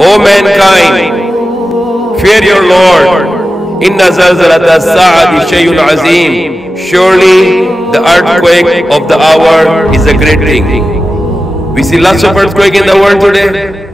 O mankind, fear your Lord. Inna zalzalata as-sa'ati shay'un azim. Surely the earthquake of the hour is a great thing. We see lots of earthquake in the world today.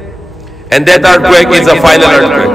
And that earthquake is a final earthquake.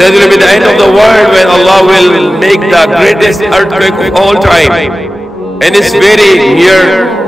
That will be the end of the world when Allah will make the greatest earthquake of all time. And it's very near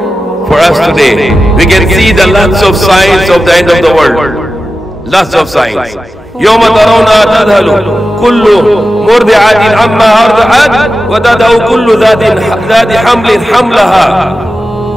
for us today. We can see the lots of signs of the end of the world. Lots of signs. يوم ترونها تذهل كل مرضعة عما أرضعت وتدعو كل ذات ذات حمل حملها.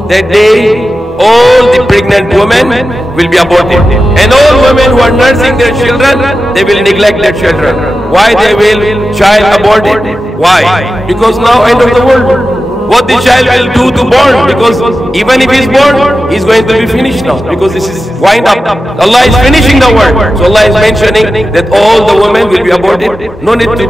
That day all the pregnant women will be aborted. And all women who are nursing their children, they will neglect their children. Why they will child aborted? Why? Because now end of the world. What the child will do to born because even if he's born, he's going to be finished now because this is wind up. Allah is finishing the world. So Allah is mentioning that all the women will be aborted. No need to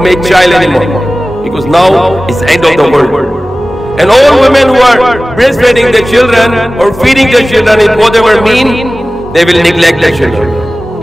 make child anymore because now it's end of the world. And all women who are breastfeeding their children or feeding their children in whatever mean, they will neglect their children.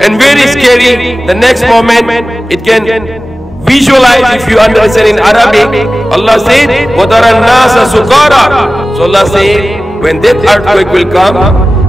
And very scary, the next moment, it can visualize if you understand in Arabic. Allah said, وَتَرَى النَّاسَ سُكَارًا So Allah said, when that earthquake will come,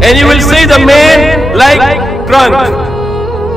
and you will see the man like drunk.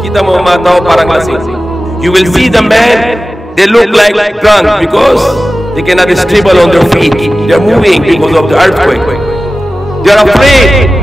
Kita mau tahu parang lasing. You will see the man, they look like drunk because they cannot stable on their feet. They are moving because of the earthquake. They are afraid.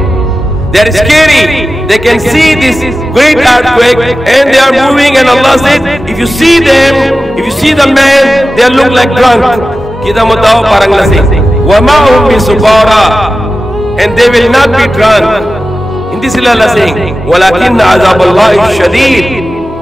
They are scary. They can see this great earthquake and they are moving and Allah said, if you see them, if you see the man, they look like drunk. Kita mau tahu parang lasing. Wa ma'hum bisukara. And they will not be drunk. Hindi sila lasing. Walakin azab Allah is shadid.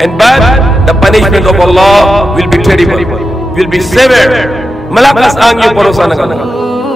And but the punishment of Allah will be terrible. Will be severe. Malakas ang iyong ng Allah.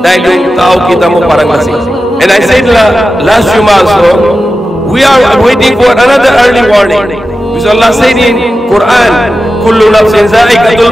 Dahil yung tao kita mo parang lasing. And I said la, last few months, so, we are waiting for another early warning. Because Allah said in Quran,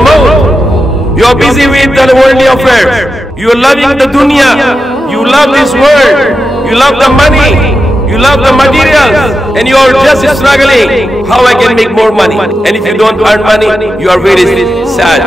maut. You are busy with the worldly affairs. You are loving the dunya. You love this world. You love the money. You love the materials and you are just struggling how I can make more money. And if you don't earn money, you are very sad.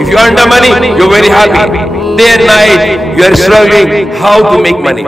If you earn the money, you're very happy. Day and night, you are struggling how to make money.